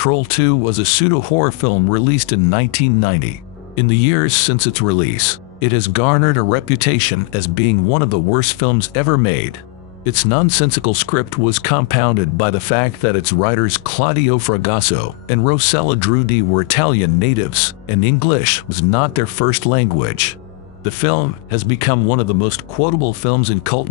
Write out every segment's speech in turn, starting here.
Troll 2 was a pseudo-horror film released in 1990. In the years since its release, it has garnered a reputation as being one of the worst films ever made. Its nonsensical script was compounded by the fact that its writers Claudio Fragasso and Rossella Drudi were Italian natives, and English was not their first language. The film has become one of the most quotable films in cult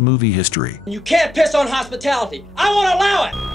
movie history. You can't piss on hospitality. I won't allow it.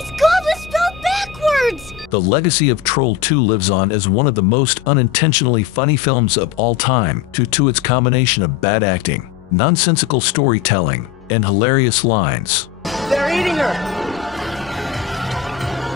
It's Goblin spelled backwards! The legacy of Troll 2 lives on as one of the most unintentionally funny films of all time due to its combination of bad acting, nonsensical storytelling, and hilarious lines. They're eating her.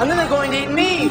And then they're going to eat me.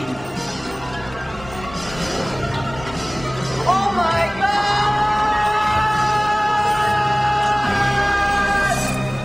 Oh my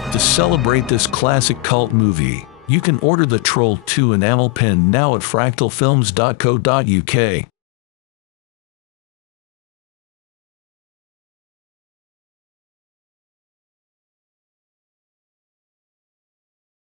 god! To celebrate this classic cult movie, you can order the Troll 2 enamel pin now at fractalfilms.co.uk.